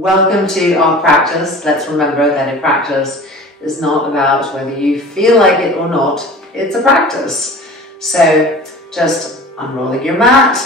Welcome to our practice. Let's remember that a practice is not about whether you feel like it or not, it's a practice. So just unrolling your mat,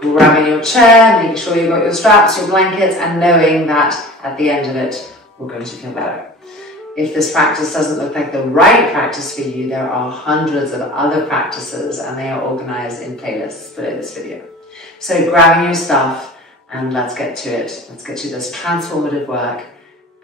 grabbing your chair, making sure you've got your straps, your blankets, and knowing that at the end of it, we're going to feel better. If this practice doesn't look like the right practice for you, there are hundreds of other practices and they are organized in playlists below this video. So grabbing your stuff and let's get to it. Let's get to this transformative work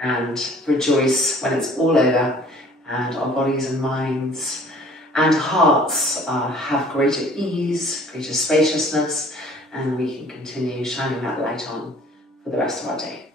and rejoice when it's all over and our bodies and minds and hearts uh, have greater ease, greater spaciousness, and we can continue shining that light on for the rest of our day.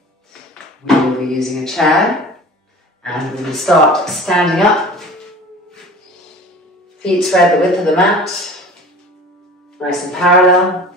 We will be using a chair and we will start standing up. Feet spread the width of the mat. Nice and parallel.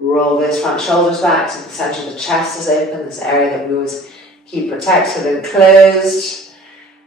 Roll those front shoulders back so the center of the chest is open, this area that we always keep protected and closed.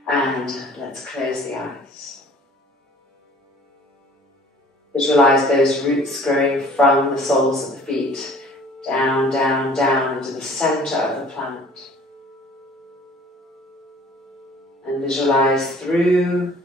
And let's close the eyes. Visualize those roots growing from the soles of the feet, down, down, down into the center of the plant and visualize through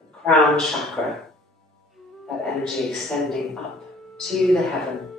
the crown chakra that energy extending up to the heavens.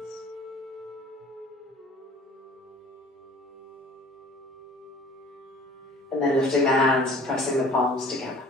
And then lifting the hands and pressing the palms together.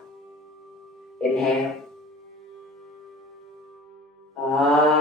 Inhale. releasing.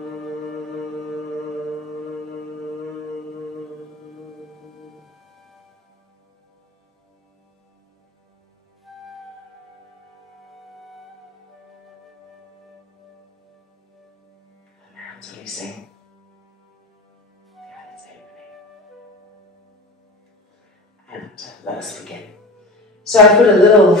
So I put a little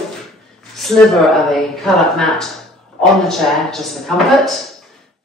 sliver of a curl-up mat on the chair just for comfort.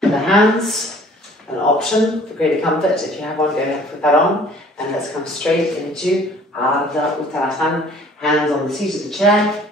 For the hands, an option for greater comfort. If you have one, go ahead and put that on. And let's come straight into Ardha Uttanasana. Hands on the seat of the chair.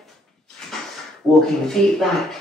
Walking the feet back.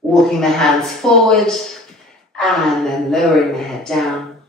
Walking the hands forward and then lowering the head down.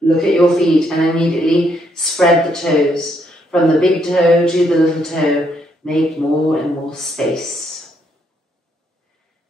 Look at your feet and immediately spread the toes from the big toe to the little toe. Make more and more space.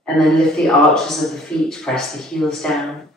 And then lift the arches of the feet, press the heels down.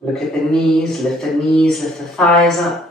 Look at the knees, lift the knees, lift the thighs up.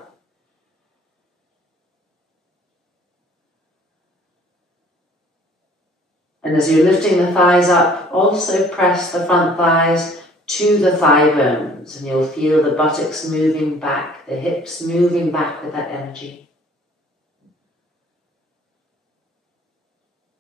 And as you're lifting the thighs up, also press the front thighs to the thigh bones and you'll feel the buttocks moving back, the hips moving back with that energy.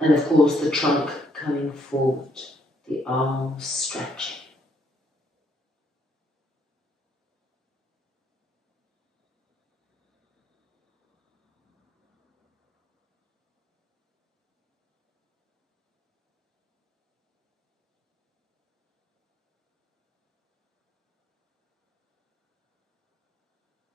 And of course the trunk coming forward, the arms stretching.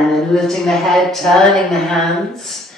And then lifting the head, turning the hands,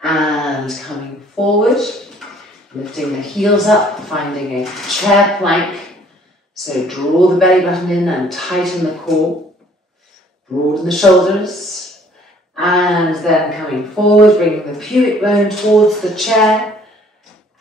and coming forward. Lifting the heels up, finding a chair plank. So draw the belly button in and tighten the core. Broaden the shoulders. And then coming forward, bringing the pubic bone towards the chair.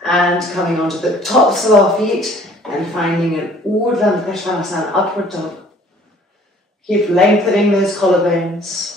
And coming onto the tops of our feet and finding an Urdhva Trikonasana, upward dog. Keep lengthening those collarbones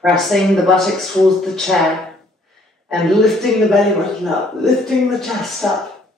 pressing the buttocks towards the chair and lifting the belly button up, lifting the chest up.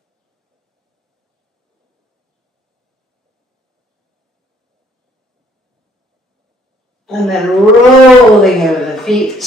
And then rolling over the feet,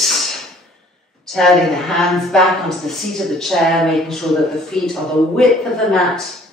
turning the hands back onto the seat of the chair, making sure that the feet are the width of the mat.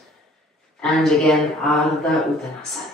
And again, Ardha Uttanasana.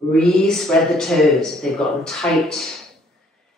Re-spread the toes if they've gotten tight.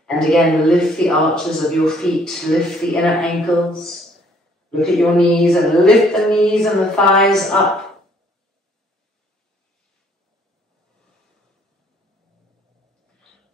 And again, lift the arches of your feet, lift the inner ankles, Look at your knees and lift the knees and the thighs up.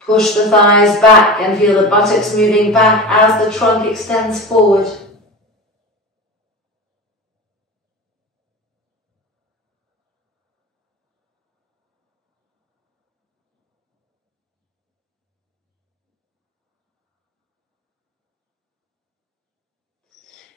Push the thighs back and feel the buttocks moving back as the trunk extends forward.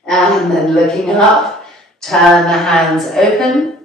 Um, and then looking up, turn the hands open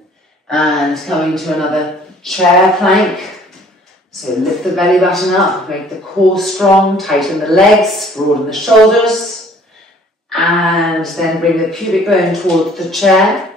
and coming to another chair plank. So lift the belly button up, make the core strong, tighten the legs, broaden the shoulders, and then bring the pubic bone towards the chair.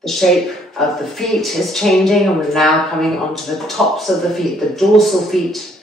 The shape of the feet is changing and we're now coming onto the tops of the feet, the dorsal feet.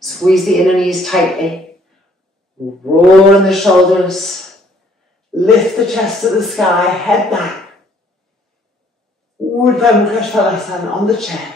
Squeeze the inner knees tightly, broaden the shoulders, Lift the chest to the sky, head back. Urdhva Mukha Svanasana on the chair.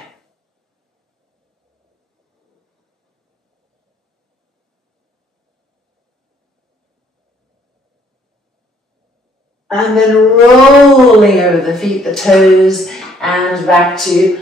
And then rolling over the feet, the toes, and back to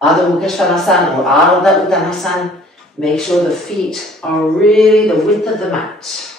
Adho Mukha Svanasana or Ardha Uttanasana. Make sure the feet are really the width of the mat.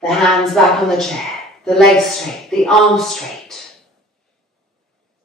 The hands back on the chair, the legs straight, the arms straight.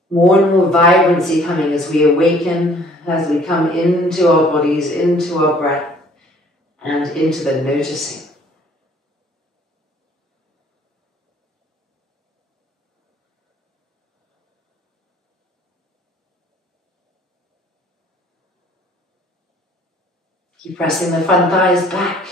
More and more vibrancy coming as we awaken, as we come into our bodies, into our breath, and into the noticing. Keep pressing the front thighs back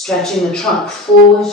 stretching the trunk forward.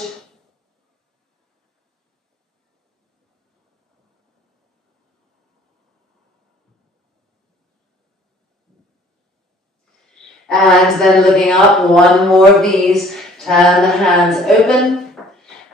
And then looking up, one more of these. Turn the hands open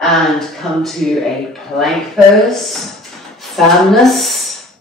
and come to a plank pose. Firmness.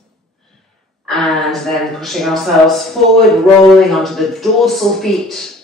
And then pushing ourselves forward, rolling onto the dorsal feet.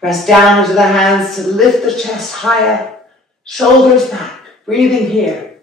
Press down into the hands to lift the chest higher, shoulders back, breathing here.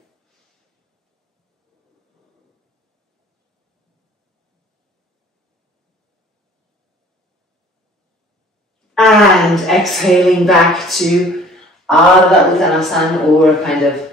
And exhaling back to Ardha Uttanasana or a kind of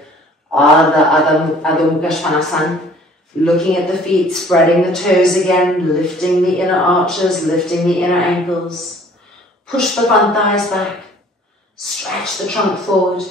Ardha Adho Mukha. Looking at the feet, spreading the toes again, lifting the inner arches, lifting the inner ankles. Push the front thighs back. Stretch the trunk forward.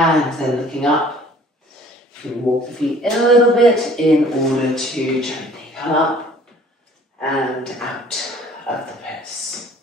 And then looking up, you can walk the feet in a little bit in order to gently come up and out of the pose.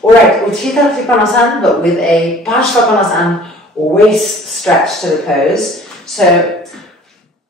All right, Utthita Trikonasana, but with a Parsvakonasana waist stretch to the pose. So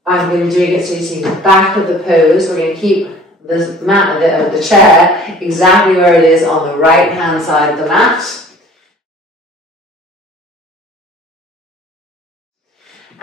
I'm going to doing it so you see the back of the pose. We're going to keep the mat, the, uh, the chair exactly where it is on the right hand side of the mat.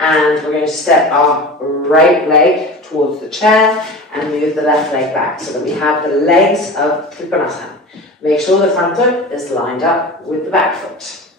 And we're going to step our right leg towards the chair and move the left leg back so that we have the legs of Trikonasana. Make sure the front foot is lined up with the back foot.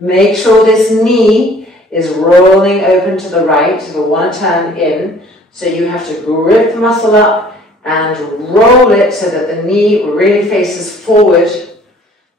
Make sure this knee is rolling open to the right, so we want to turn in, so you have to grip the muscle up and roll it so that the knee really faces forward.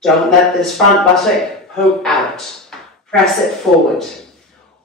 Don't let this front buttock poke out. Press it forward.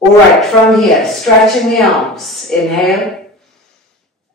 All right, from here, stretching the arms. Inhale.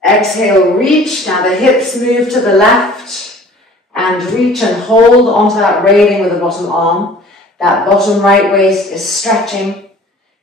Exhale, reach. Now the hips move to the left and reach and hold onto that railing with the bottom arm. That bottom right waist is stretching.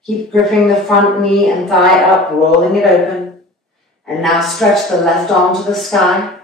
Keep gripping the front knee and thigh up, rolling it open. And now stretch the left arm to the sky.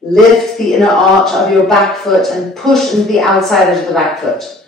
Lift the inner arch of your back foot and push into the outside edge of the back foot.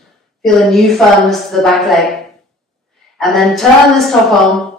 Feel a new firmness to the back leg. And then turn this top arm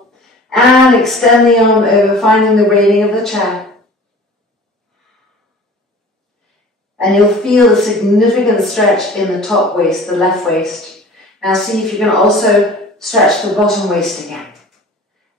And extend the arm over, finding the railing of the chair. And you'll feel a significant stretch in the top waist, the left waist. Now see if you can also stretch the bottom waist again.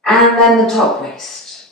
And then the top waist.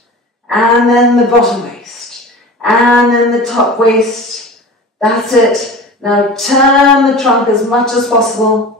And then the bottom waist. And then the top waist. That's it. Now turn the trunk as much as possible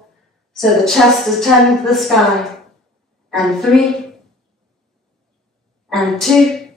so the chest is turning to the sky. And three. And two.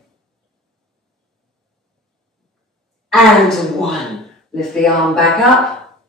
And one. Lift the arm back up.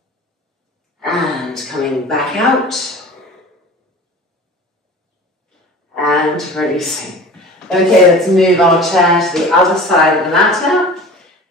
And coming back out. And releasing. Okay, let's move our chair to the other side of the mat now.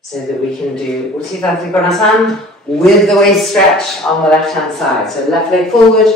So that we can do Utthita Trikonasana with the waist stretch on the left hand side. So left leg forward,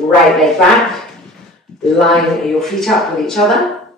right leg back. Line your feet up with each other.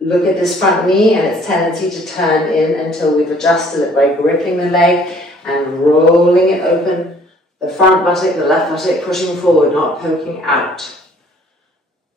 Look at this front knee and its tendency to turn in until we've adjusted it by gripping the leg and rolling it open. The front buttock, the left buttock pushing forward, not poking out.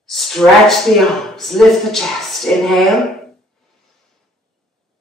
Stretch the arms, lift the chest. Inhale.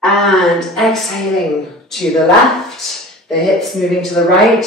And exhaling to the left, the hips moving to the right.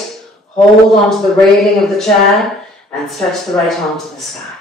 Hold onto the railing of the chair and stretch the right arm to the sky.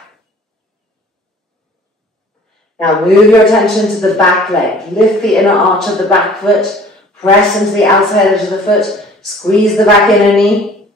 Now move your attention to the back leg. Lift the inner arch of the back foot. Press into the outside edge of the foot. Squeeze the back inner knee.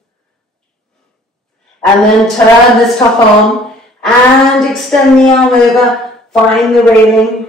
And then turn this top arm and extend the arm over. Find the railing.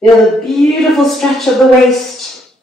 Feel the beautiful stretch of the waist.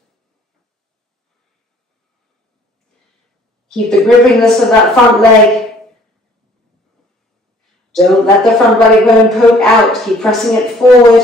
Keep the grippiness of that front leg don't let the front body bone poke out. Keep pressing it forward.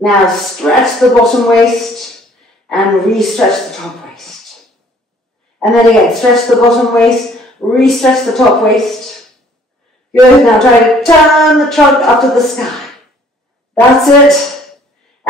Now stretch the bottom waist and re-stretch the top waist. And then again, stretch the bottom waist, re-stretch the top waist. Good, now try to turn the trunk up to the sky. That's it.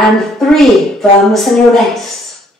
And three, firmness in your legs.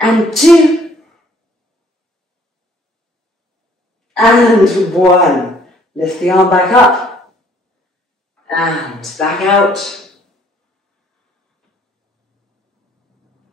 And two. And one. Lift the arm back up and back out.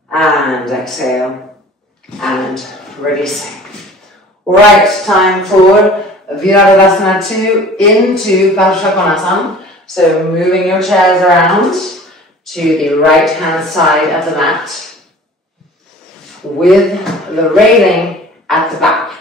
And exhale and releasing. Right, time for Virabhadrasana 2 into Parsvakonasana. So moving your chairs around to the right hand side of the mat with the railing at the back.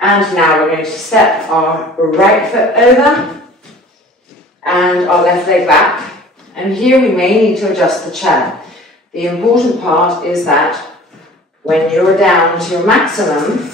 And now we're going to step our right foot over and our left leg back. And here we may need to adjust the chair. The important part is that when you're down to your maximum,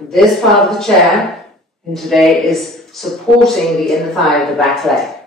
this part of the chair in today is supporting the inner thigh of the back leg.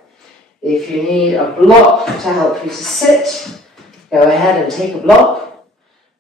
If you need a block to help you to sit, go ahead and take a block.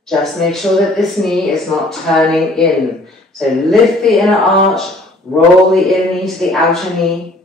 Just make sure that this knee is not turning in. So lift the inner arch, roll the inner knee to the outer knee.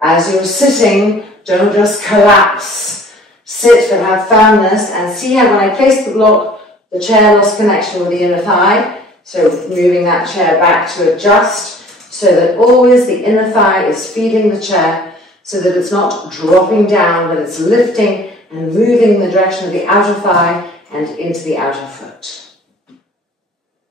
As you're sitting, don't just collapse. Sit but have firmness and see how when I place the block, the chair lost connection with the inner thigh. So moving that chair back to adjust so that always the inner thigh is feeding the chair so that it's not dropping down, but it's lifting and moving in the direction of the outer thigh and into the outer foot.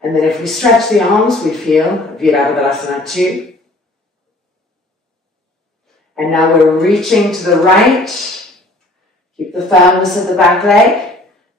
And then if we stretch the arms, we feel Virabhadrasana 2. And now we're reaching to the right. Keep the firmness of the back leg.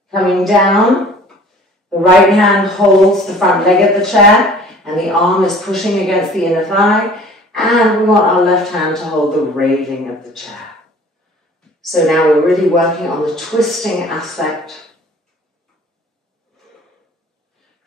Coming down. The right hand holds the front leg of the chair and the arm is pushing against the inner thigh. And we want our left hand to hold the railing of the chair. So now we're really working on the twisting aspect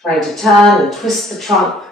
trying to turn and twist the trunk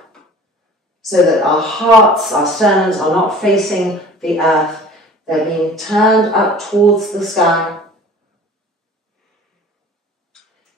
so that our hearts, our sternums are not facing the earth. They're being turned up towards the sky.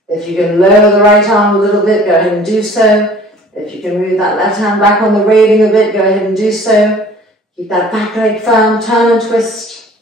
If you can lower the right arm a little bit, go ahead and do so. If you can move that left hand back on the railing a bit, go ahead and do so. Keep that back leg firm, turn and twist.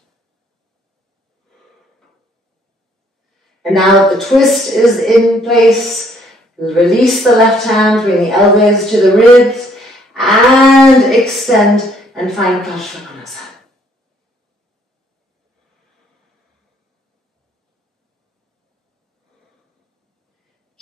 And now the twist is in place, release the left hand, bring the elbows to the ribs, and extend and find Plashtva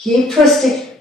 Keep twisting.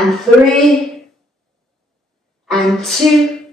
And three, and two,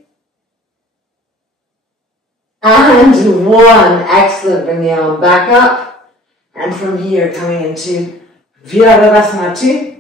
and one. Excellent. Bring the arm back up. And from here, coming into Virabhadrasana 2.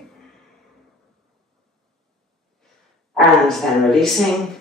And then releasing,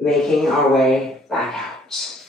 making our way back out.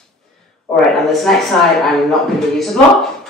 All right, on this next side, I'm not going to use a block.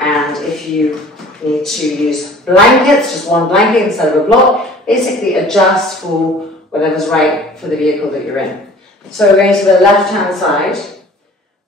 And if you need to use blankets, just one blanket instead of a block, basically adjust for whatever's right for the vehicle that you're in. So we're going to the left-hand side.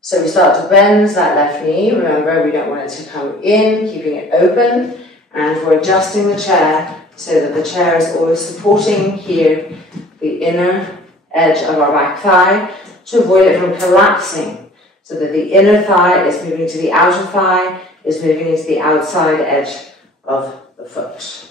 So we start to bend that left knee. Remember, we don't want it to come in, keeping it open. And we're adjusting the chair so that the chair is always supporting here the inner edge of our back thigh to avoid it from collapsing. So that the inner thigh is moving to the outer thigh, is moving into the outside edge of the foot.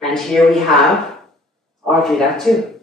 And here we have our two.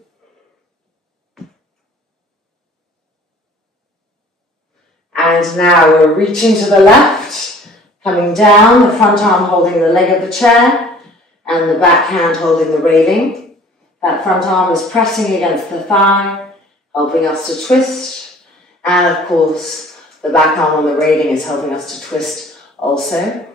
And now we're reaching to the left, coming down, the front arm holding the leg of the chair, and the back hand holding the railing. That front arm is pressing against the thigh, helping us to twist. And of course, the back arm on the railing is helping us to twist also.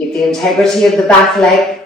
Keep the integrity of the back leg.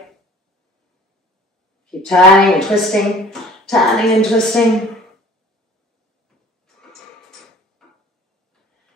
Keep turning and twisting, turning and twisting.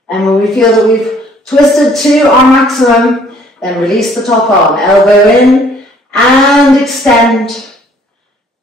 And when we feel that we've twisted to our maximum, then release the top arm, elbow in and extend.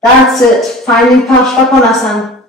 That's it, finding Parsvakonasana.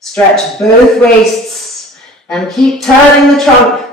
Stretch both waists and keep turning the trunk.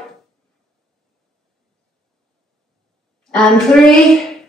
And three,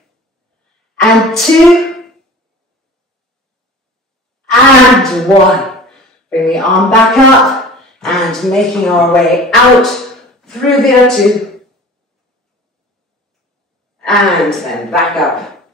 and two, and one. Bring the arm back up and making our way out through there too. And then back up.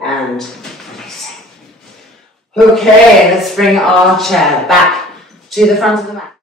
And releasing. Okay, let's bring our chair back to the front of the mat.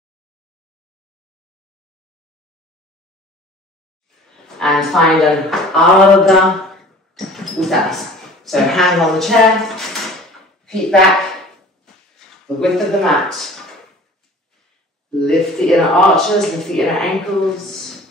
And find an Ardha Uttanasana. So hand on the chair, feet back, the width of the mat. Lift the inner arches, lift the inner ankles.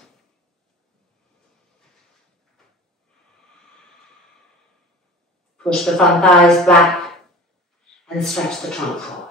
Push the front thighs back and stretch the trunk forward.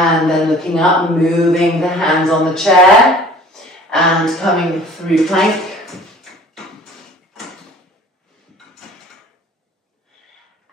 And then looking up, moving the hands on the chair and coming through plank.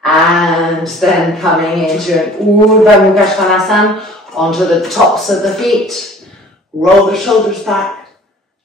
And then coming into an Urdhva Mukhasvanasana onto the tops of the feet. Roll the shoulders back,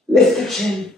lift the chin.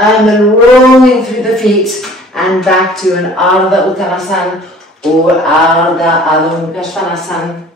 And then rolling through the feet and back to an Ardha Uttanasana or Ardha Adho Mukha Svanasana.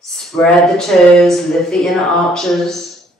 Spread the toes, lift the inner arches,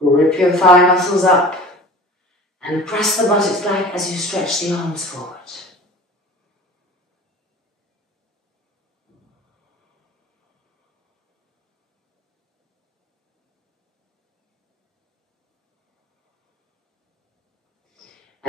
rip your thigh muscles up, and press the buttocks back as you stretch the arms forward.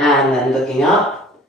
And then looking up,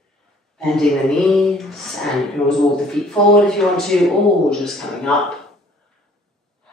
bending the knees, and you can always walk the feet forward if you want to, or just coming up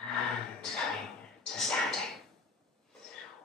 and coming to standing.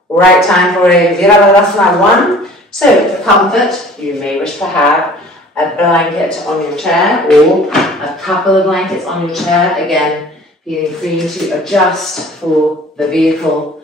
Right, time for a Virabhadrasana 1. So, for comfort, you may wish to have a blanket on your chair or a couple of blankets on your chair. Again, feeling free to adjust for the vehicle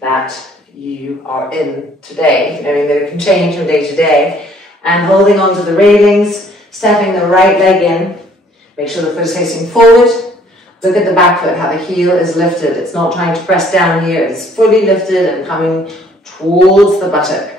that you are in today, knowing that it can change from day to day, and holding on to the railings, stepping the right leg in, make sure the foot is facing forward, Look at the back foot, how the heel is lifted. It's not trying to press down here. It's fully lifted and coming towards the buttock.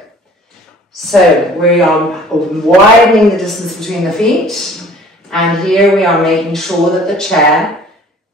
So we are widening the distance between the feet. And here we are making sure that the chair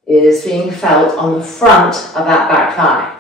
is being felt on the front of that back thigh.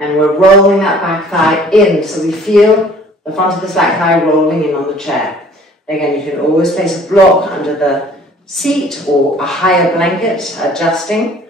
And we're rolling that back thigh in. So we feel the front of this back thigh rolling in on the chair. Again, you can always place a block under the seat or a higher blanket, adjusting.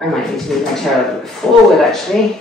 I might need to move my chair a little bit forward actually.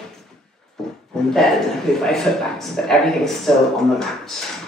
And then I move my foot back so that everything's still on the mat.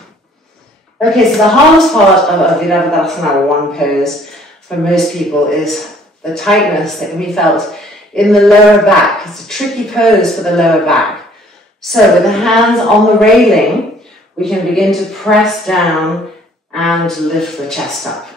Okay, so the hardest part of, of Virabhadrasana, one pose, for most people is the tightness that can be felt in the lower back. It's a tricky pose for the lower back. So with the hands on the railing, we can begin to press down and lift the chest up.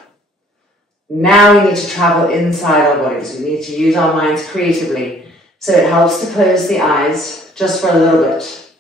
Now we need to travel inside our bodies. We need to use our minds creatively. So it helps to close the eyes just for a little bit.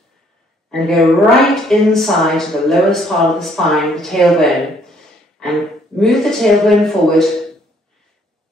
And go right inside to the lowest part of the spine, the tailbone. And move the tailbone forward.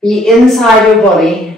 Be inside your body.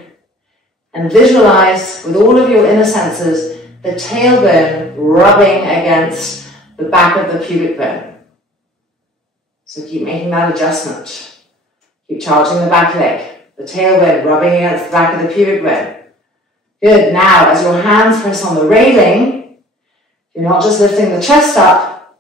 And visualize with all of your inner senses the tailbone rubbing against the back of the pubic bone. So keep making that adjustment. Keep charging the back leg, the tailbone rubbing against the back of the pubic bone. Good. Now, as your hands press on the railing, you're not just lifting the chest up.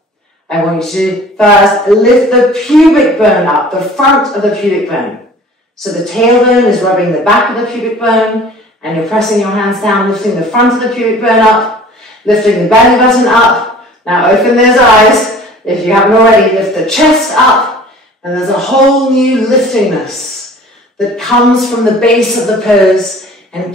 I want you to first lift the pubic bone up, the front of the pubic bone. So the tailbone is rubbing the back of the pubic bone, and you're pressing your hands down, lifting the front of the pubic bone up, lifting the belly button up. Now open those eyes. If you haven't already, lift the chest up, and there's a whole new liftingness that comes from the base of the pose and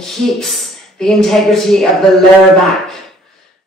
keeps the integrity of the lower back.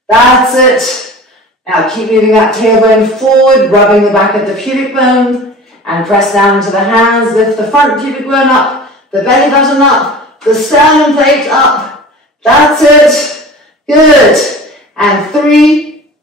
That's it. Now keep moving that tailbone forward, rubbing the back of the pubic bone, and press down into the hands, lift the front pubic bone up, the belly button up, the sternum plate up. That's it. Good. And three,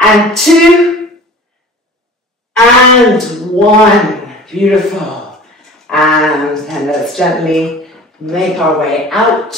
and two, and one. Beautiful. And then let's gently make our way out.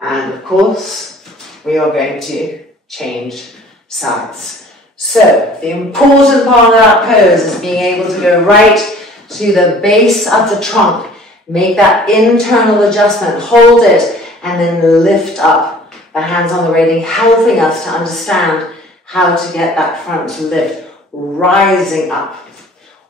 And of course, we are going to change sides. So, the important part of that pose is being able to go right to the base of the trunk. Make that internal adjustment, hold it, and then lift up the hands on the railing, helping us to understand how to get that front to lift, rising up.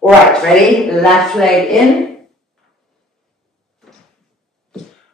All right, ready? Left leg in.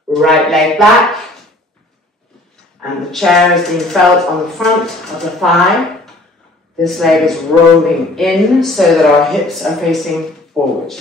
Right leg back. And the chair is being felt on the front of the thigh. This leg is rolling in so that our hips are facing forward.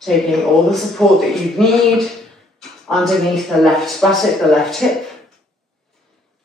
Taking all the support that you need underneath the left buttock, the left hip.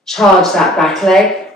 Charge that back leg.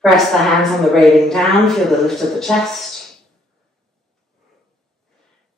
Press the hands on the railing down, feel the lift of the chest.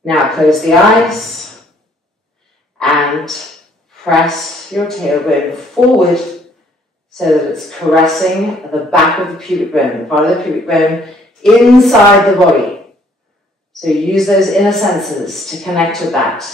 Now close the eyes and press your tailbone forward so that it's caressing the back of the pubic bone, the part of the pubic bone inside the body. So use those inner senses to connect with that.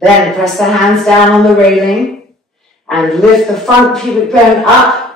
Then press the hands down on the railing and lift the front pubic bone up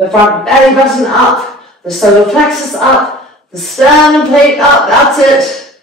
the front belly button up, the solar plexus up, the sternum plate up, that's it.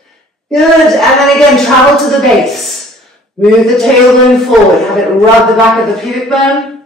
Good, and then again, travel to the base. Move the tailbone forward, have it rub the back of the pubic bone.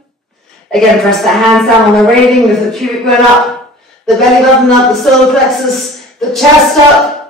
Again, press the hands down on the railing, lift the pubic bone up, the belly button up, the solar plexus, the chest up.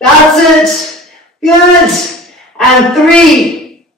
That's it. Good. And three,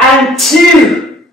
and two,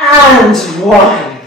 and one.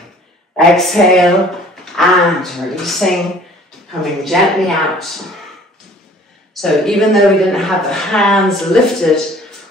Exhale and releasing, coming gently out. So even though we didn't have the hands lifted,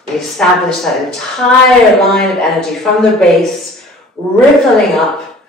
we established that entire line of energy from the base, rippling up.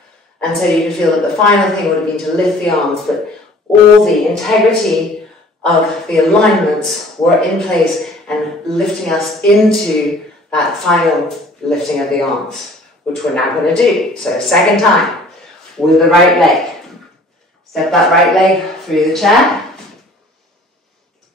And so you can feel that the final thing would have been to lift the arms, but all the integrity of the alignments were in place and lifting us into that final lifting of the arms which we're now going to do. So second time, with the right leg. Step that right leg through the chair.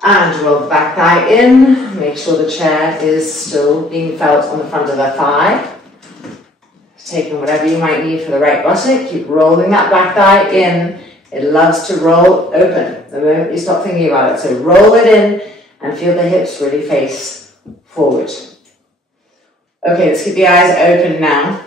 And roll the back thigh in. Make sure the chair is still being felt on the front of the thigh. Taking whatever you might need for the right buttock. Keep rolling that back thigh in. It loves to roll open the moment you stop thinking about it. So roll it in and feel the hips really face forward. Okay, let's keep the eyes open now.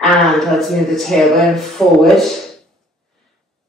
And let's move the tailbone forward.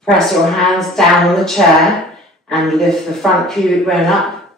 Press your hands down on the chair and lift the front pubic bone up,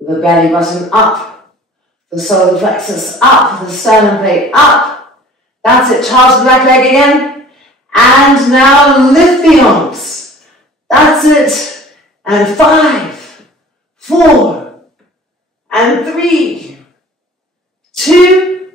the belly button up, the solar plexus up, the sternum plate up. That's it. Charge the back leg again. And now lift the arms. That's it. And five, four, and three, two,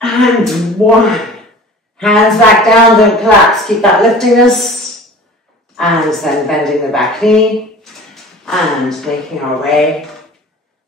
and one. Hands back down, don't collapse. Keep that liftingness. And then bending the back knee. And making our way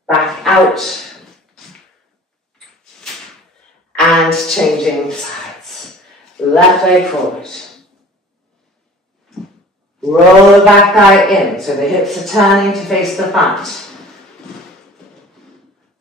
back out. And changing sides. Left leg forward. Roll the back thigh in, so the hips are turning to face the front.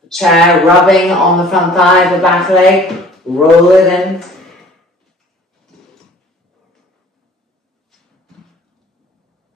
The chair rubbing on the front thigh, the back leg, roll it in.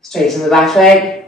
Straighten the back leg.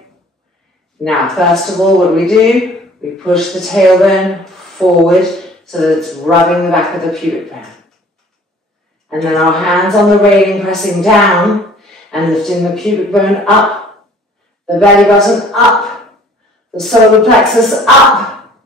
Now, first of all, what do we do? We push the tailbone forward so that it's rubbing the back of the pubic bone. And then our hands on the railing pressing down and lifting the pubic bone up, the belly button up, the solar plexus up,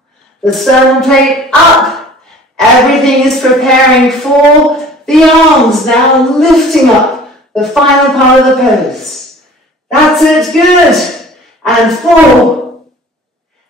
the sternum plate up. Everything is preparing for the arms, now lifting up the final part of the pose. That's it, good. And four,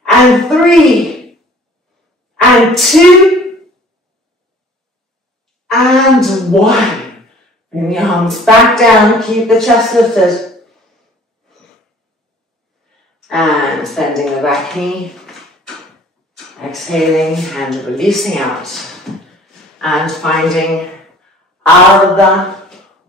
and three, and two, and one. Bring the arms back down, keep the chest lifted. And bending the back knee. Exhaling and releasing out. And finding Ardha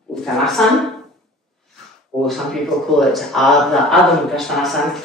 Uttanasana. Or some people call it Ardha Adho Mukha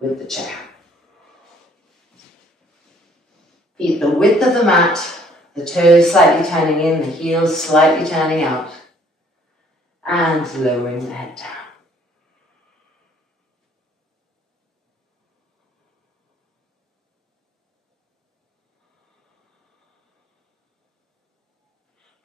with the chair. Feet the width of the mat, the toes slightly turning in, the heels slightly turning out and lowering the head down.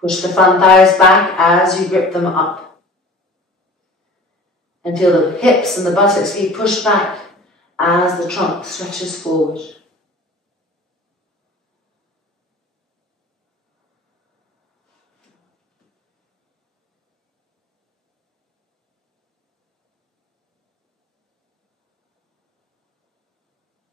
Push the front thighs back as you grip them up. And feel the hips and the buttocks be pushed back as the trunk stretches forward.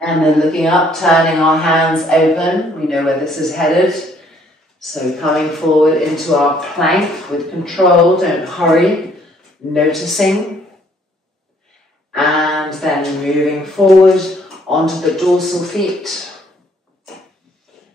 And then looking up, turning our hands open. We know where this is headed. So coming forward into our plank with control, don't hurry, noticing. And then moving forward onto the dorsal feet.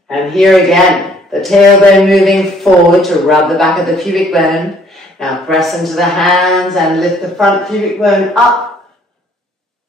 And here again, the tailbone moving forward to rub the back of the pubic bone. Now press into the hands and lift the front pubic bone up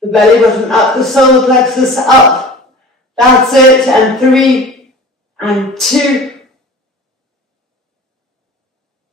the belly button up, the solar plexus up. That's it. And three, and two,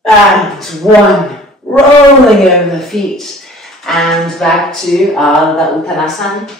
and one. Rolling over the feet and back to Ardha Uttanasana.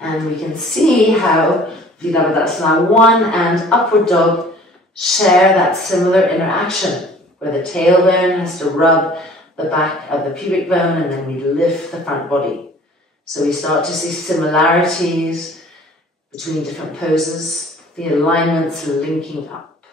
And we can see how Virabhadrasana 1 and Upward Dog share that similar interaction where the tailbone has to rub the back of the pubic bone and then we lift the front body. So we start to see similarities between different poses, the alignments linking up.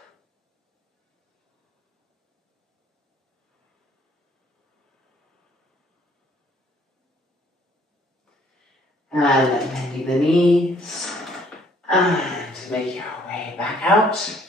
And bending the knees and make your way back out.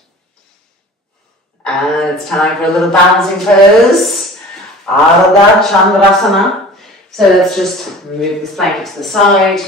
And it's time for a little balancing pose. Ardha Chandrasana. So let's just move this blanket to the side.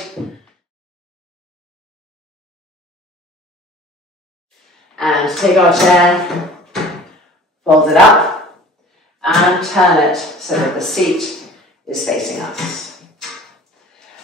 And take our chair, fold it up, and turn it so that the seat is facing us.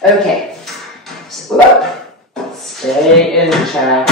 Okay, so, stay in the chair.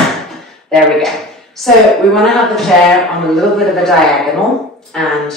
There we go. So we want to have the chair on a little bit of a diagonal, and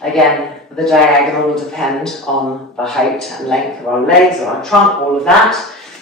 again, the diagonal will depend on the height and length of our legs or our trunk, all of that.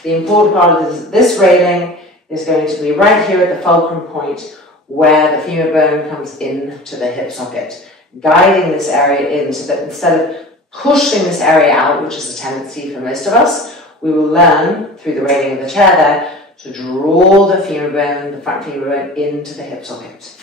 The important part of this, this railing is going to be right here at the fulcrum point where the femur bone comes into the hip socket, guiding this area in so that instead of pushing this area out, which is a tendency for most of us, we will learn through the railing of the chair there to draw the femur bone, the front femur bone, into the hip socket.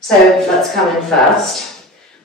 So let's come in first.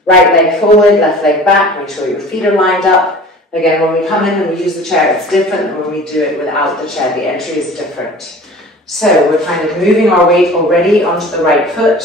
Right leg forward, left leg back, make sure your feet are lined up. Again, when we come in and we use the chair, it's different than when we do it without the chair. The entry is different. So we're kind of moving our weight already onto the right foot.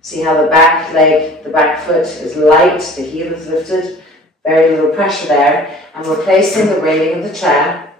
See how the back leg, the back foot is light, the heel is lifted, very little pressure there. And we're placing the railing of the chair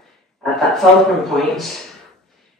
at that fulcrum point.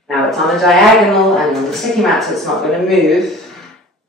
Now it's on a diagonal and on the sticky mat, so it's not going to move.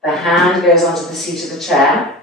The hand goes onto the seat of the chair.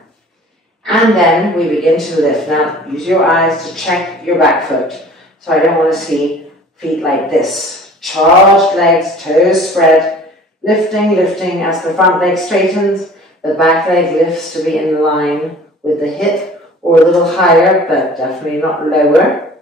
And then we begin to lift. Now, use your eyes to check your back foot. So I don't want to see feet like this. Charged legs, toes spread, lifting, lifting as the front leg straightens. The back leg lifts to be in line with the hip or a little higher, but definitely not lower.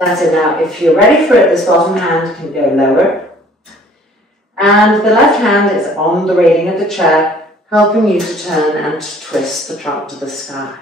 That's it now. If you're ready for it, this bottom hand can go lower. And the left hand is on the railing of the chair helping you to turn and twist the trunk to the sky.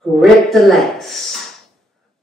Grip the legs.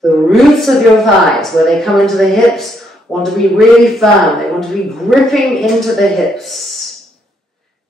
The roots of your thighs, where they come into the hips, want to be really firm. They want to be gripping into the hips.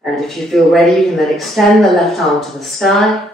And if you feel ready, you can then extend the left arm to the sky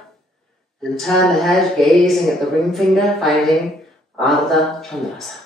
and turn the head, gazing at the ring finger, finding Ardha Chandrasana.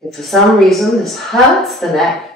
If for some reason this hurts the neck,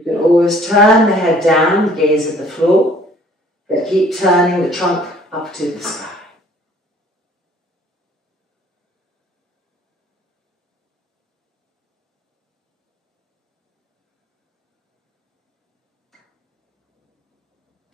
you can always turn the head down, gaze at the floor, but keep turning the trunk up to the sky.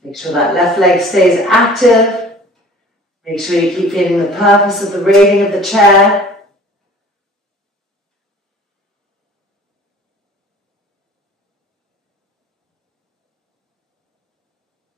Make sure that left leg stays active. Make sure you keep feeling the purpose of the railing of the chair.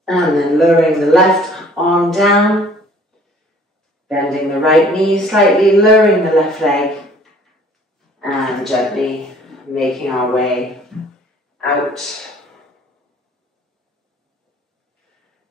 And then lowering the left arm down, bending the right knee slightly, lowering the left leg, and gently making our way out.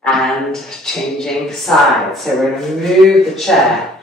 And changing sides. So we're going to move the chair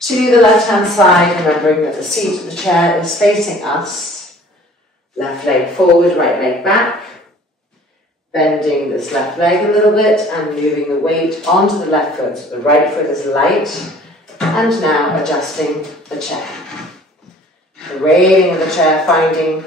to the left hand side, remembering that the seat of the chair is facing us. Left leg forward, right leg back bending this left leg a little bit and moving the weight onto the left foot. So the right foot is light. And now adjusting the chair. The railing of the chair, finding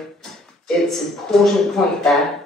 its important point there.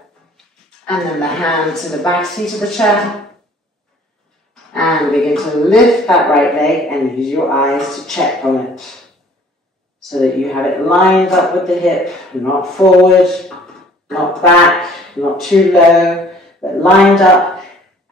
And then the hand to the back seat of the chair. And begin to lift that right leg and use your eyes to check on it. So that you have it lined up with the hip, not forward, not back, not too low, but lined up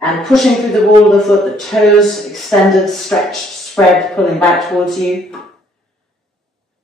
and pushing through the wall of the foot, the toes extended, stretched, spread, pulling back towards you.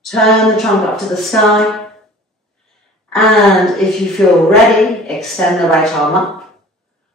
Turn the trunk up to the sky. And if you feel ready, extend the right arm up.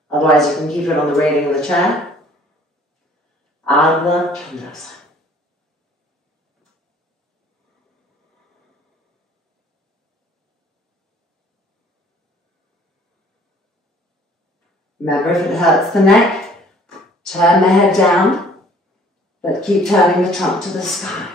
Otherwise, you can keep it on the railing of the chair. Ardha Chandrasana. Remember, if it hurts the neck, turn the head down, but keep turning the trunk to the sky.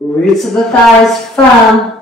Roots of the thighs firm.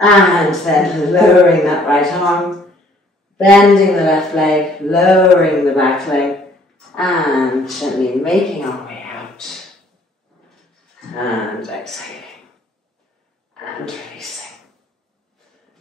And then lowering that right arm, bending the left leg, lowering the back leg, and gently making our way out. And exhaling. and releasing.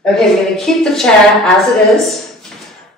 Okay, we're going to keep the chair as it is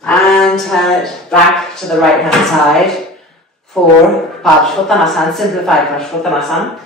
and turn it back to the right hand side for Parshvottanasana, simplified Parshvottanasana.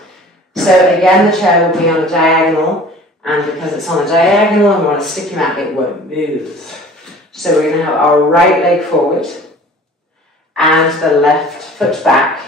So again, the chair will be on a diagonal, and because it's on a diagonal and we want to stick sticky mat, it won't move. So we're going to have our right leg forward and the left foot back.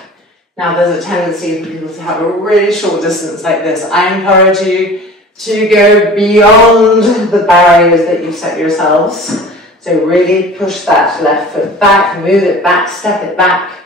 Now there's a tendency for people to have a really short distance like this. I encourage you to go beyond the barriers that you've set yourselves. So really push that left foot back, move it back, step it back,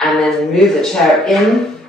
and then move the chair in.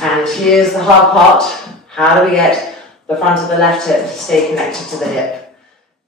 And here's the hard part. How do we get the front of the left hip to stay connected to the hip?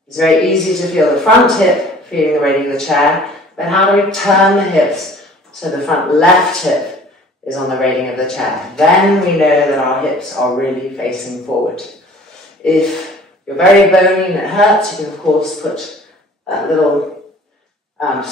It's very easy to feel the front hip feeling the weight of the chair, but how do we turn the hips so the front left hip is on the rating of the chair? Then we know that our hips are really facing forward. If you're very bony and it hurts, you can of course put a little um,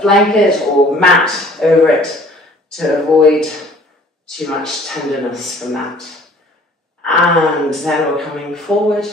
blanket or mat over it to avoid too much tenderness from that. And then we're coming forward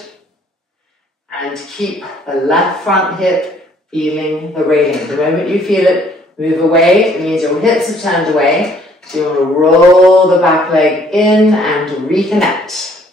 and keep the left front hip feeling the railing. The moment you feel it move away, it means your hips have turned away. So you want to roll the back leg in and reconnect.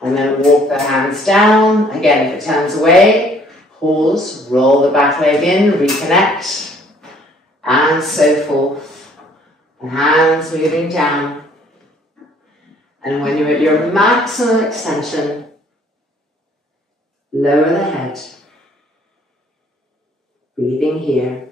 And then walk the hands down. Again, if it turns away, pause, roll the back leg in, reconnect, and so forth. The hands moving down. And when you're at your maximum extension, lower the head. Breathing here,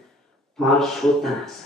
Parshvottanasana.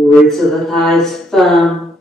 Roots of the thighs firm.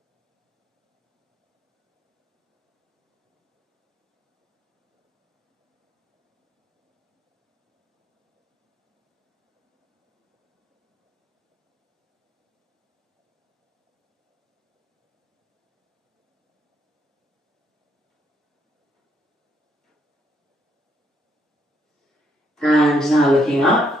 And now looking up.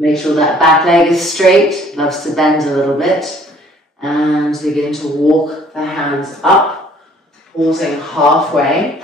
Make sure that back leg is straight, loves to bend a little bit. And begin to walk the hands up, pausing halfway.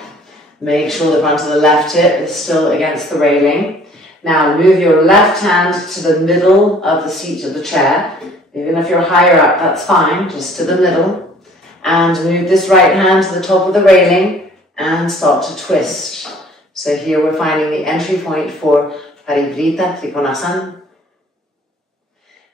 Make sure the front of the left hip is still against the railing. Now move your left hand to the middle of the seat of the chair. Even if you're higher up, that's fine, just to the middle. And move this right hand to the top of the railing and start to twist. So here we're finding the entry point for Parivrtta Trikonasana.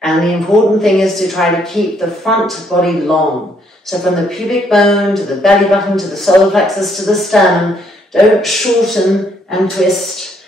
And the important thing is to try to keep the front body long. So from the pubic bone to the belly button to the solar plexus to the sternum, don't shorten and twist.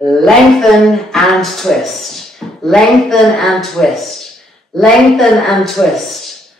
Lengthen and twist. Lengthen and twist. Lengthen and twist.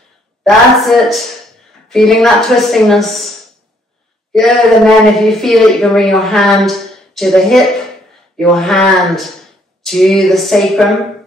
That's it. Feeling that twistingness. Good. And then if you feel it, you can bring your hand to the hip, your hand to the sacrum,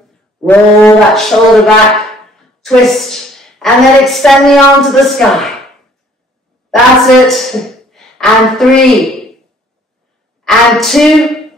Roll that shoulder back, twist, and then extend the arm to the sky. That's it. And three, and two,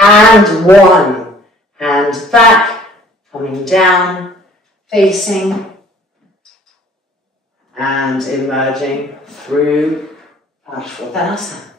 and one. Hand back, coming down, facing, and emerging through Parshvottanasana.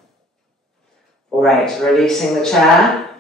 All right, releasing the chair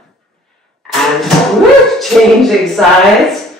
and whoo, changing sides.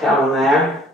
Down there.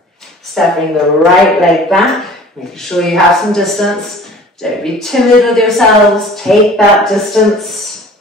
Stepping the right leg back, making sure you have some distance. Don't be timid with yourselves, take that distance.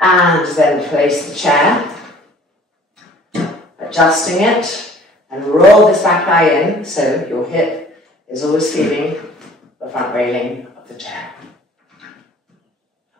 And then place the chair, adjusting it, and roll this back thigh in so your hip is always feeling the front railing of the chair.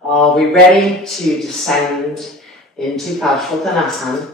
Are we ready to descend into Parshvottanasana.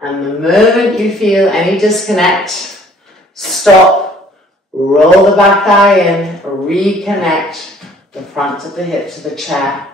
And the moment you feel any disconnect, stop, roll the back thigh in, reconnect the front of the hip to the chair.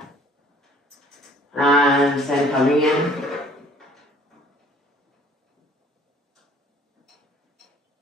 And then coming in.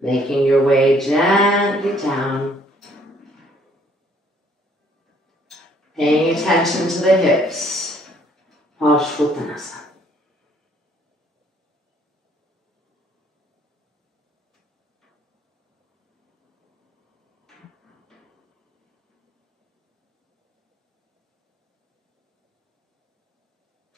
Making your way gently down. Paying attention to the hips. ああ、しこったなさ。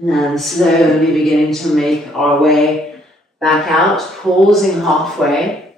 And then slowly beginning to make our way back out, pausing halfway.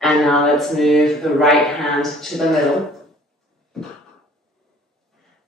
And now let's move the right hand to the middle.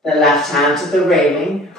The left hand to the railing.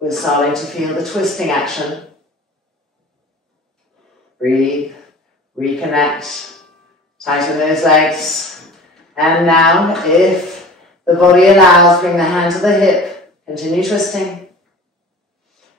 We're starting to feel the twisting action. Breathe, reconnect, tighten those legs. And now, if the body allows, bring the hand to the hip, continue twisting.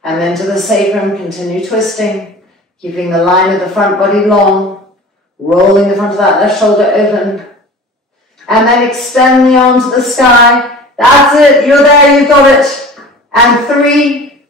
And then to the sacrum, continue twisting, keeping the line of the front body long, rolling the front of that left shoulder open. And then extend the arm to the sky. That's it, you're there, you've got it. And three,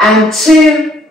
and two,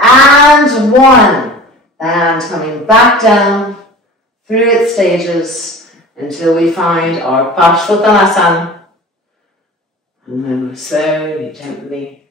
and one. And coming back down through its stages until we find our Parshvottanasana and then we're slowly, gently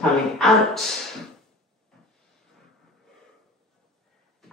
coming out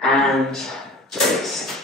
and releasing.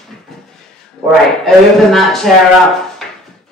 All right, open that chair up,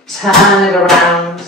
turn it around.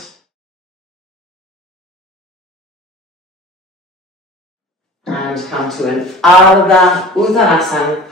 And come to an Ardha Uttanasana.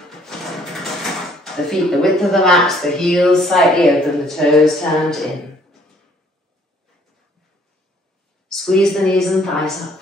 The feet the width of the mat, the heels slightly open, the toes turned in. Squeeze the knees and thighs up.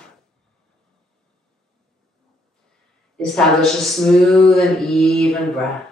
Establish a smooth and even breath.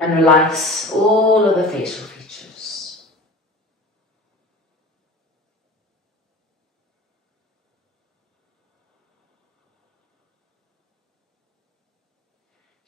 And relax all of the facial features.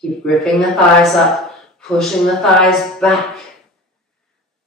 Keep gripping the thighs up, pushing the thighs back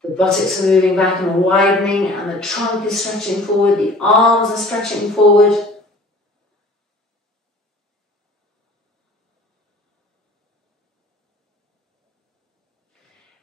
the buttocks are moving back and widening, and the trunk is stretching forward, the arms are stretching forward.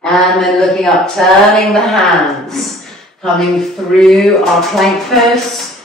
And then looking up, turning the hands, coming through our plank pose.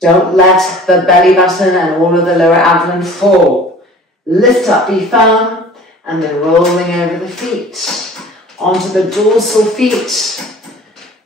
Don't let the belly button and all of the lower abdomen fall. Lift up, be firm, and then rolling over the feet onto the dorsal feet,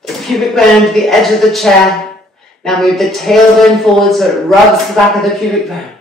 the pubic bone to the edge of the chair. Now move the tailbone forward so it rubs the back of the pubic bone.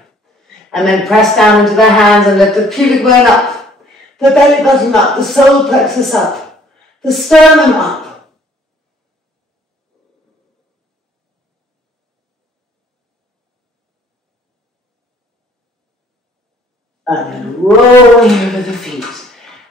And then press down into the hands and lift the pubic bone up, the belly button up, the solar plexus up, the sternum up. And then rolling over the feet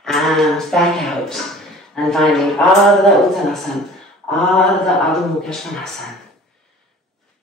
and back out and finding Ardha Uttanasana, Ardha Adho Mukha Svanasana.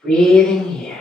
Breathing here.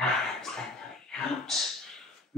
And then coming out.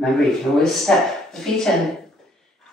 Remember, you can always step the feet in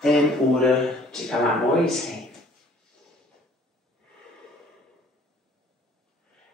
in order to come out more easily.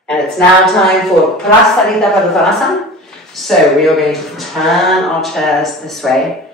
And it's now time for Prasarita Padottanasana. So we are going to turn our chairs this way.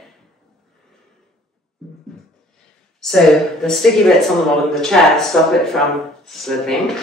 So the sticky bits on the bottom of the chair stop it from slipping.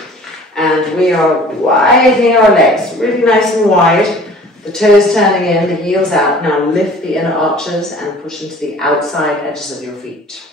And we are widening our legs, really nice and wide. The toes turning in, the heels out. Now lift the inner arches and push into the outside edges of your feet.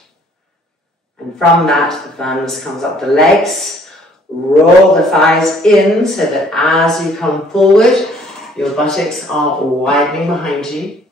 And from that, the firmness comes up the legs. Roll the thighs in so that as you come forward, your buttocks are widening behind you.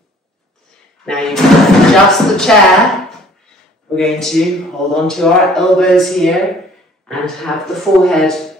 Now you can adjust the chair. We're going to hold on to our elbows here and have the forehead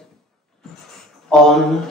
on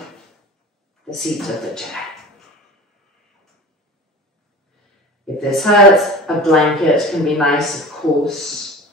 the seat of the chair. If this hurts, a blanket can be nice, of course.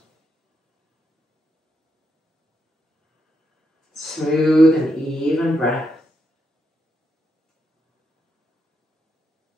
Smooth and even breath.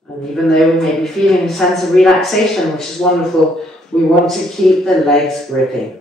And even though we may be feeling a sense of relaxation, which is wonderful, we want to keep the legs gripping.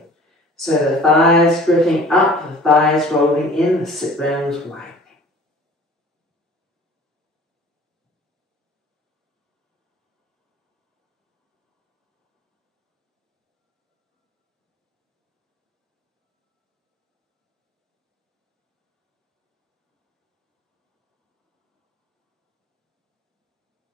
So the thighs gripping up, the thighs rolling in, the sit bones wide.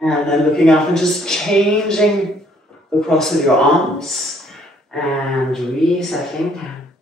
And then looking up and just changing the cross of your arms and resettling down.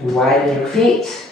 And widen your feet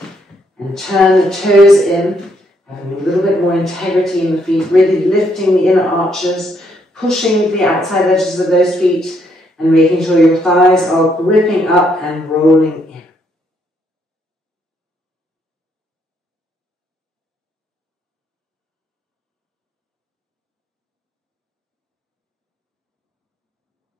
and turn the toes in, having a little bit more integrity in the feet, really lifting the inner arches, pushing the outside edges of those feet and making sure your thighs are gripping up and rolling in.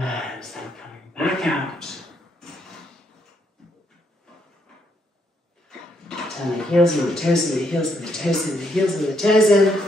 And then coming back out. Turn the heels and the toes and the heels and the toes and the heels and the toes in.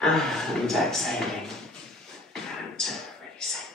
Ah, and exhaling. And releasing.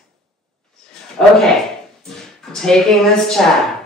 Okay. Taking this chair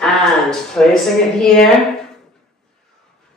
and placing it here.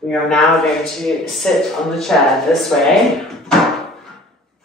We are now going to sit on the chair this way.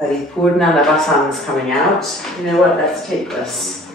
Paripurna Navasan coming out. You know what, let's take this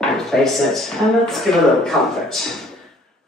and place it. And let's give a little comfort.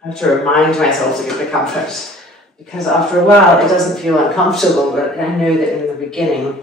I have to remind myself to give the comfort because after a while it doesn't feel uncomfortable, but I know that in the beginning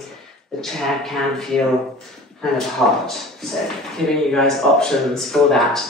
the chair can feel kind of hot. So giving you guys options for that.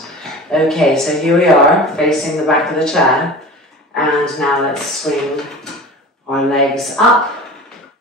Okay, so here we are facing the back of the chair. And now let's swing our legs up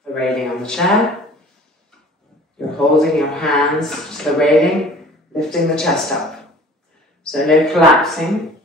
the railing on the chair. You're holding your hands to the railing, lifting the chest up. So no collapsing,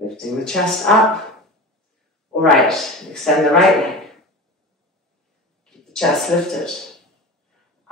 lifting the chest up. All right, extend the right leg. Keep the chest lifted.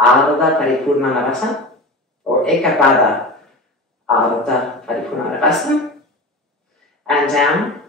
Ardha Paripurna Navasana or Ekapada Ardha Paripurna Navasana. And down.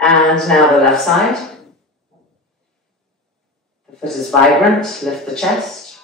And now the left side. Foot is vibrant, lift the chest.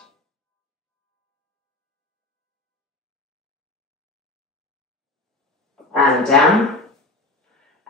And down.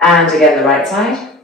And again the right side.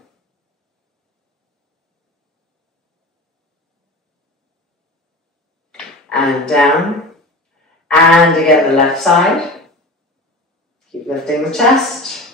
And down. And again, the left side. Keep lifting the chest.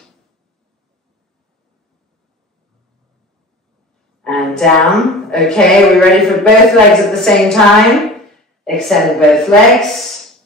And down. Okay, we're ready for both legs at the same time. Extend both legs.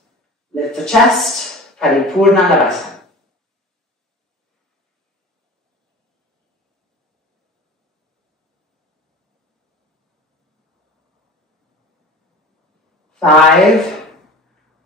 Lift the chest. Paripurna Navasana. Five,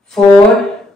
four,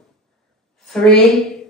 three,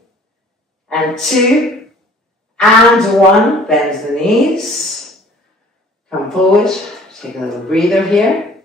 and two, and one. Bend the knees. Come forward. Take a little breather here.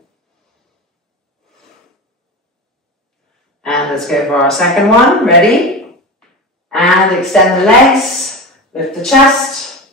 And let's go for our second one. Ready? And extend the legs. Lift the chest.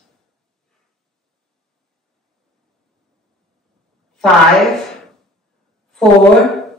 Five, four,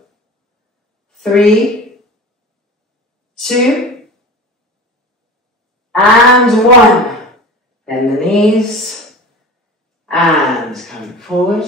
three, two, and one. Bend the knees and coming forward.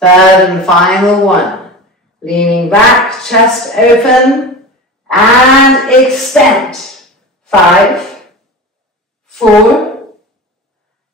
Third and final one. Leaning back, chest open, and extend. Five, four,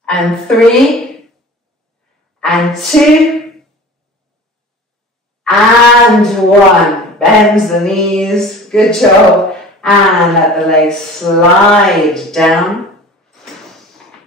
and three, and two, and one. Bend the knees, good job. And let the legs slide down.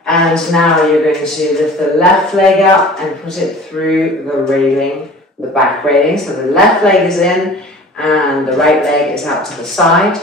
And now you're going to lift the left leg up and put it through the railing, the back railing. So the left leg is in and the right leg is out to the side.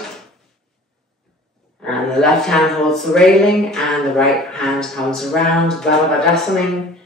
And the left hand holds the railing and the right hand comes around, Baddha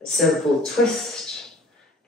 a simple twist.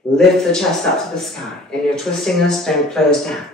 Lift the chest up to the sky. In your twistingness, don't close down.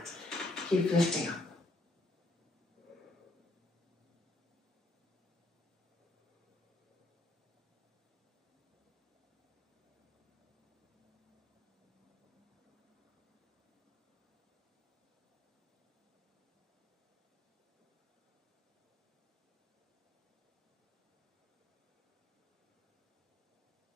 Keep lifting up.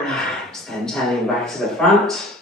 And then turning back to the front.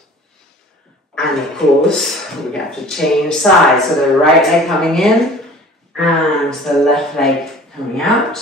And of course, we have to change sides. So the right leg coming in and the left leg coming out.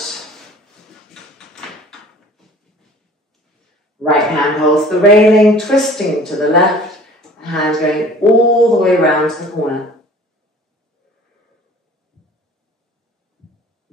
Right hand holds the railing, twisting to the left, hand going all the way around to the corner.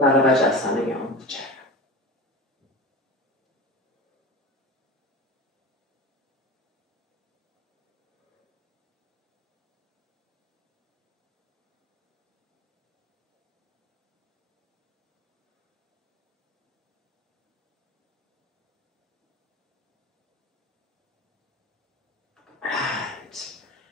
On the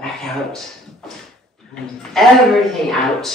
chair. out and everything out.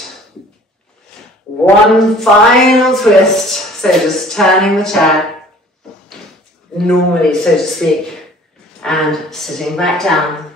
One final twist. So just turning the chair normally, so to speak, and sitting back down.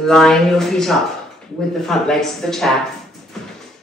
Line your feet up with the front legs of the chair.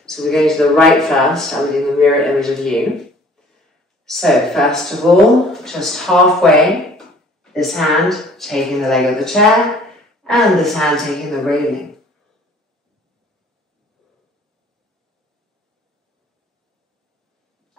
So we're going to the right first. I'm doing the mirror image of you. So first of all, just halfway, this hand taking the leg of the chair, and this hand taking the railing.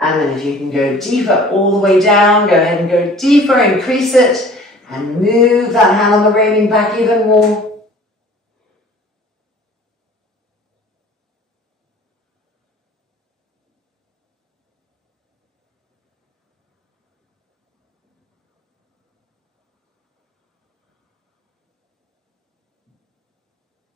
And then if you can go deeper all the way down, go ahead and go deeper, increase it, and move that hand on the railing back even more.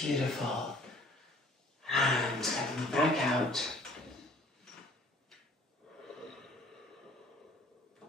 Beautiful. And coming back out.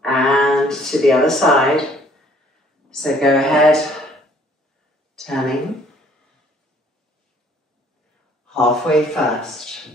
And to the other side. So go ahead, turning. Halfway first.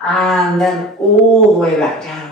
And then all the way back down.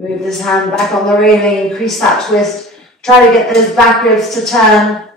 Move this hand back on the railing, increase that twist. Try to get those back ribs to turn.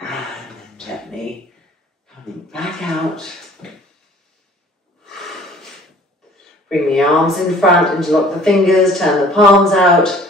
And then gently coming back out. Bring the arms in front, interlock the fingers, turn the palms out.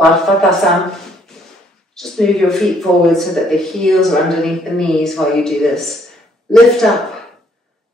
Parvatasana. Just move your feet forward so that the heels are underneath the knees while you do this. Lift up.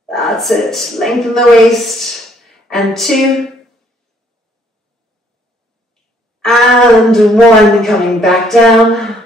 That's it. Lengthen the waist. And two. And one. Coming back down.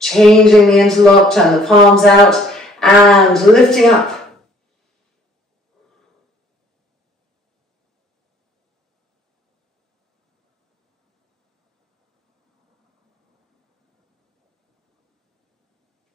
Changing the interlock. Turn the palms out. And lifting up.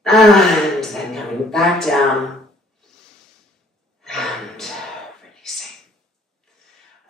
And then coming back down and releasing.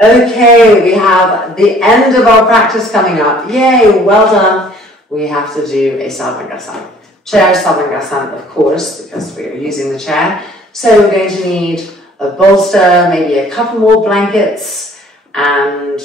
Okay, we have the end of our practice coming up. Yay, well done. We have to do a Sarvangasana. Chair Sarvangasana, of course, because we are using the chair. So we're going to need a bolster, maybe a couple more blankets, and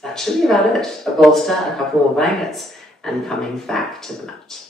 that should be about it. A bolster, a couple more blankets, and coming back to the mat.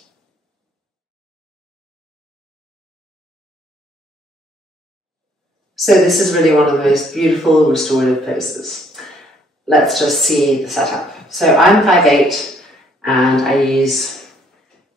So this is really one of the most beautiful restorative places. Let's just see the setup. So I'm 5'8", and I use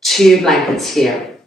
two blankets here.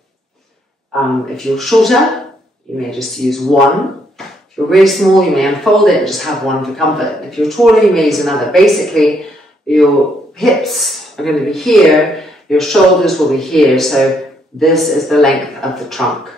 Um, if you're shorter, you may just use one. If you're really small, you may unfold it and just have one for comfort. If you're taller, you may use another. Basically, your hips are going to be here, your shoulders will be here, so this is the length of the trunk.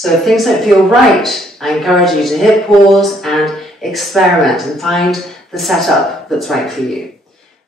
So if things don't feel right, I encourage you to hit pause and experiment and find the setup that's right for you.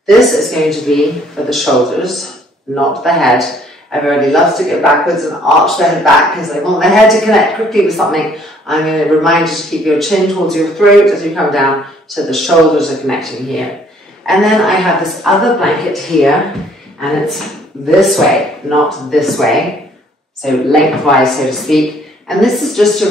This is going to be for the shoulders, not the head. Everybody loves to get backwards and arch their head back because they want their head to connect quickly with something. I'm going to remind you to keep your chin towards your throat as you come down so the shoulders are connecting here. And then I have this other blanket here and it's this way, not this way. So lengthwise, so to speak. And this is just to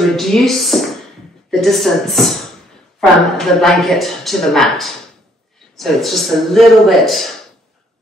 reduce the distance from the blanket to the mat. So it's just a little bit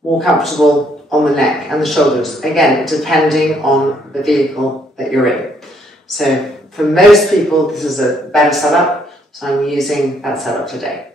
more comfortable on the neck and the shoulders. Again, depending on the vehicle that you're in. So for most people, this is a better setup. So I'm using that setup today.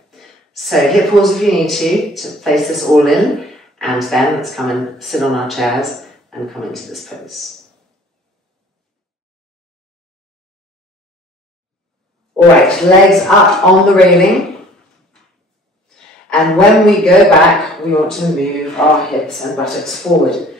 So hit pause if you need to, to place this all in. And then let's come and sit on our chairs and come into this pose. All right, legs up on the railing. And when we go back, we want to move our hips and buttocks forward.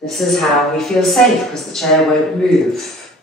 This is how we feel safe because the chair won't move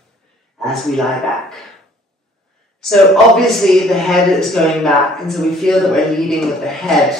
as we lie back. So obviously the head is going back and so we feel that we're leading with the head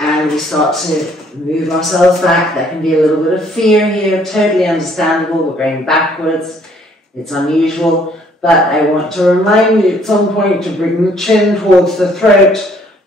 and we start to move ourselves back. There can be a little bit of fear here, totally understandable. We're going backwards. It's unusual. But I want to remind you at some point to bring the chin towards the throat.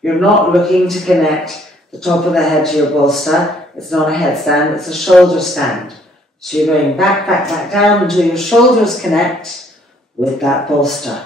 You're not looking to connect the top of the head to your bolster. It's not a headstand, it's a shoulder stand. So you're going back, back, back down until your shoulders connect with that bolster.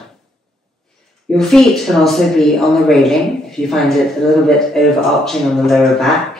Your feet can also be on the railing if you find it a little bit overarching on the lower back.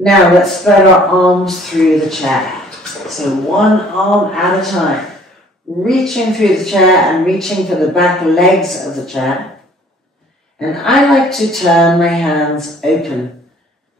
Now let's spread our arms through the chair. So one arm at a time reaching through the chair and reaching for the back legs of the chair. And I like to turn my hands open.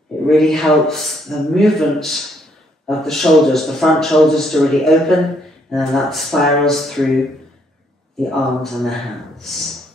It really helps the movement of the shoulders, the front shoulders to really open, and then that spirals through the arms and the hands.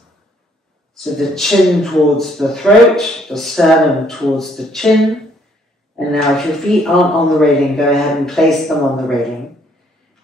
So the chin towards the throat, the sternum towards the chin. And now if your feet aren't on the railing, go ahead and place them on the railing.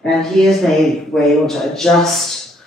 And here's where you want to adjust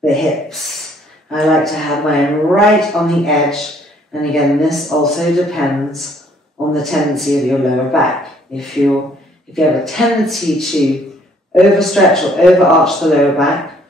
the hips. I like to have mine right on the edge. And again, this also depends on the tendency of your lower back. If your If you have a tendency to overstretch or overarch the lower back,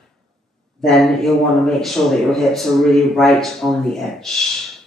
then you'll want to make sure that your hips are really right on the edge.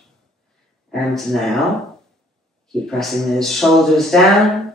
And now, keep pressing those shoulders down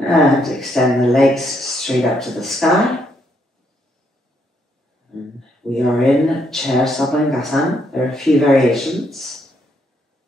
and extend the legs straight up to the sky. We are in Chair Sarvangasana. There are a few variations.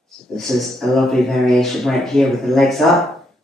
So this is a lovely variation right here with the legs up.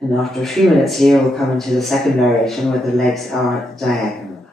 And after a few minutes here, we'll come into the second variation where the legs are diagonal.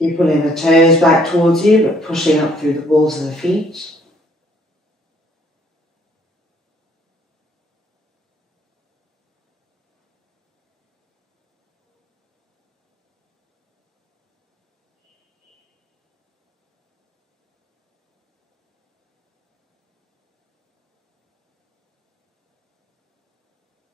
Keep pulling the toes back towards you, but pushing up through the balls of the feet.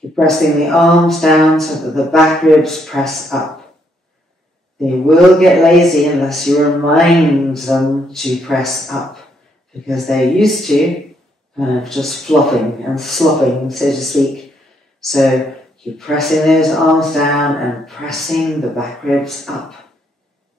Keep pressing the arms down so that the back ribs press up. They will get lazy unless you remind them to press up because they're used to kind of just flopping and slopping, so to speak. So you're pressing those arms down and pressing the back ribs up.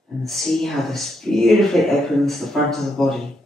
And see how this beautifully opens the front of the body.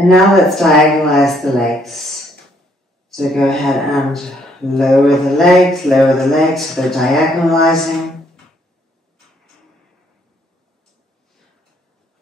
And now let's diagonalize the legs. So go ahead and lower the legs, lower the legs so they're diagonalizing.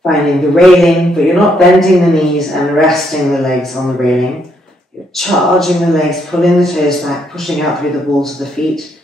Finding the railing, but you're not bending the knees and resting the legs on the railing. You're charging the legs, pulling the toes back, pushing out through the balls of the feet.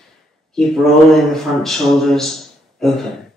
Keep rolling the front shoulders open.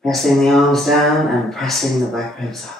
Pressing the arms down and pressing the back ribs up.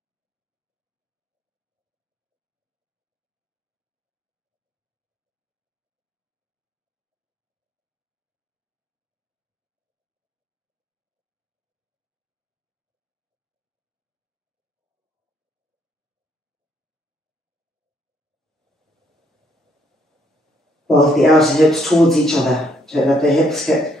The outer hips towards each other. So let the hips get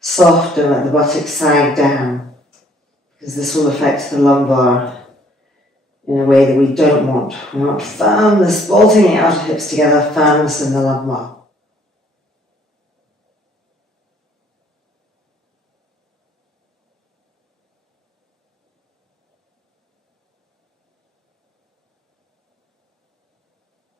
soft and let the buttocks sag down. Because this will affect the lumbar in a way that we don't want. We want firmness, bolting the outer hips together, firmness in the lumbar.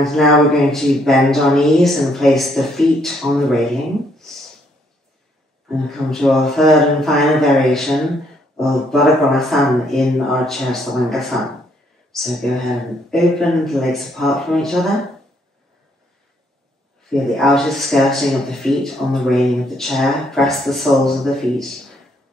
And now we're going to bend our knees and place the feet on the railing. And come to our third and final variation of Baddha Konasana in our chair Sarvangasana. So go ahead and open the legs apart from each other. Feel the outer skirting of the feet on the railing of the chair. Press the soles of the feet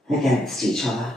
against each other.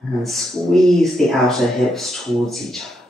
And squeeze the outer hips towards each other.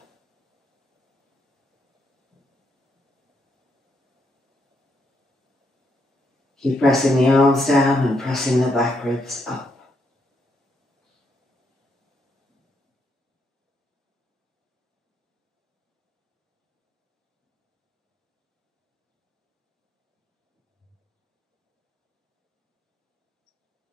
Keep pressing the arms down and pressing the back ribs up.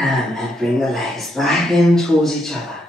Um, and then bring the legs back in towards each other.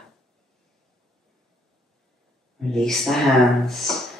Release the hands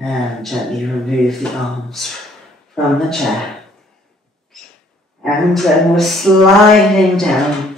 and gently remove the arms from the chair. And then we're sliding down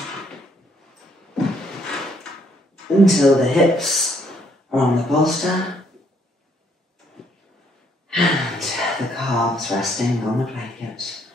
until the hips are on the bolster and the calves resting on the blanket,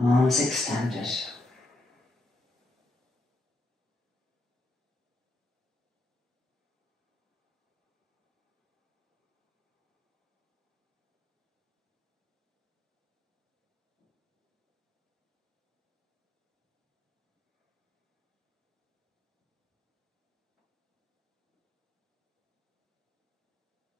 arms extended.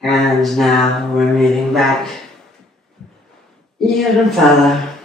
And now we're moving back even further.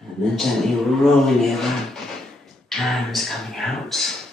And then gently rolling over, hands coming out.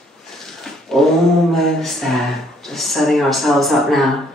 Almost there. Just setting ourselves up now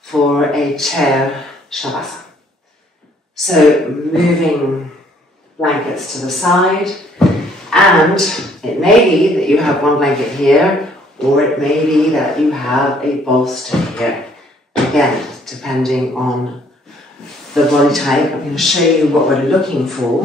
for a chair shavasana. So moving blankets to the side, and it may be that you have one blanket here or it may be that you have a bolster here. Again, depending on the body type, I'm going to show you what we're looking for.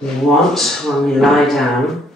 We want, when we lie down,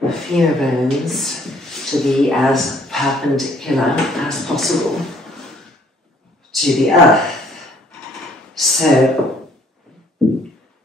the femur bones to be as perpendicular as possible to the earth. So,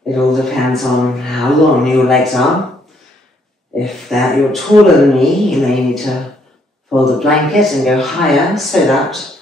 it all depends on how long your legs are. If that you're taller than me, you may need to fold the blanket and go higher so that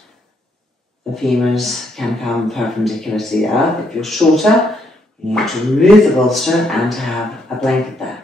the femurs can come perpendicular to the earth. If you're shorter, you need to remove the bolster and to have a blanket there.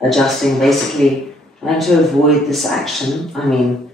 Adjusting basically, trying to avoid this action. I mean,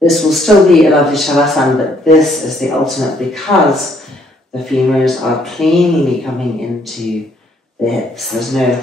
this will still be a lovely shavasana, but this is the ultimate because the femurs are plainly coming into the hips. There's no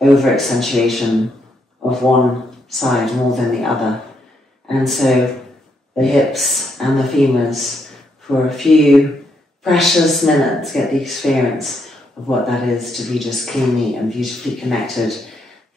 over accentuation of one side more than the other. And so the hips and the femurs, for a few precious minutes, get the experience of what that is to be just cleanly and beautifully connected.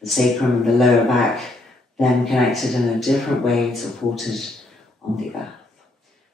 The sacrum and the lower back, then connected in a different way, and supported on the earth.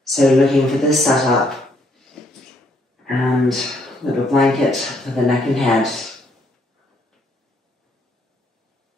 So looking for this setup and little blanket for the neck and head.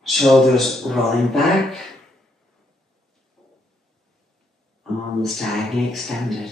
Shoulders rolling back, arms diagonally extended.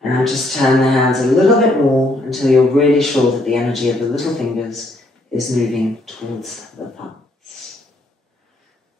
And just turn the hands a little bit more until you're really sure that the energy of the little fingers is moving towards the thumbs.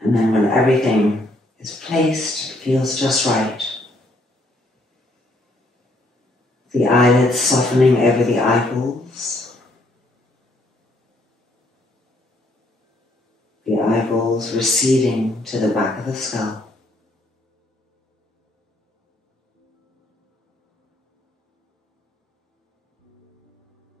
And then when everything is placed, feels just right. The eyelids softening over the eyeballs. The eyeballs receding to the back of the skull.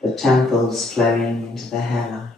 The temples flowing into the hairline.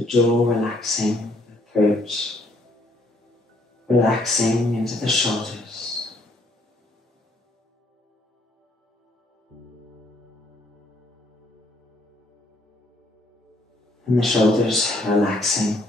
the jaw relaxing, the throat relaxing into the shoulders. And the shoulders relaxing,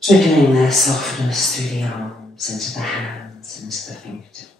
trickling their softness through the arms, into the hands, into the fingertips.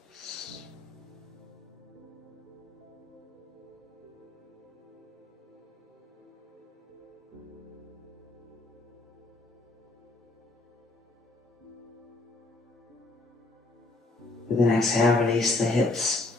With an exhale, release the hips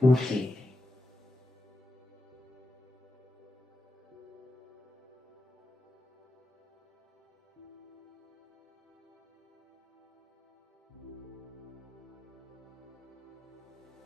completely.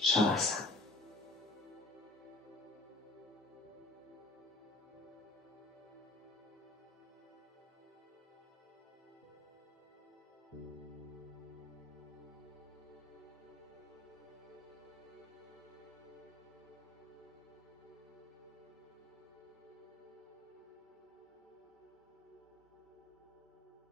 Shavasana.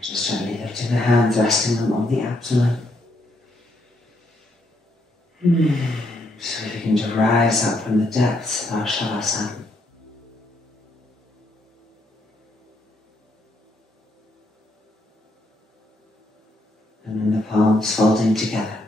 Just gently lifting the hands, resting them on the abdomen. Hmm. So we begin to rise up from the depths of our Shavasana. And then the palms folding together.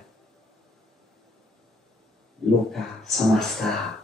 Loka Samasta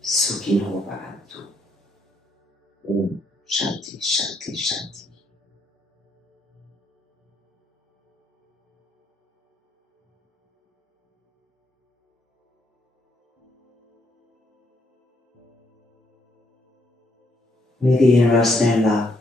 Sukhino Bhavantu. Om Shanti Shanti Shanti. May the universe know love.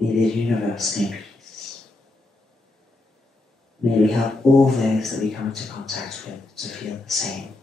May the universe know peace. May we help all those that we come into contact with to feel the same.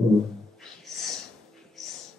Ooh, peace, peace,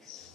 peace.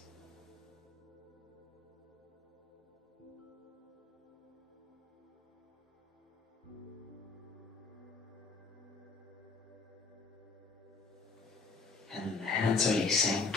And the hands releasing.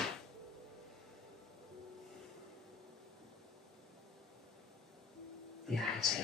Eyes.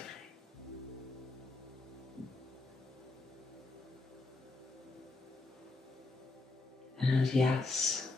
And yes,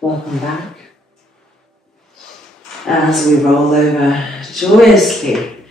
welcome back. As we roll over joyously,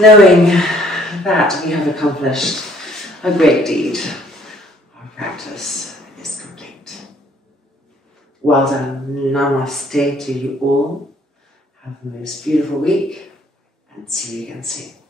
knowing that we have accomplished a great deed. Our practice is complete. Well done. Namaste to you all. Have the most beautiful week and see again soon.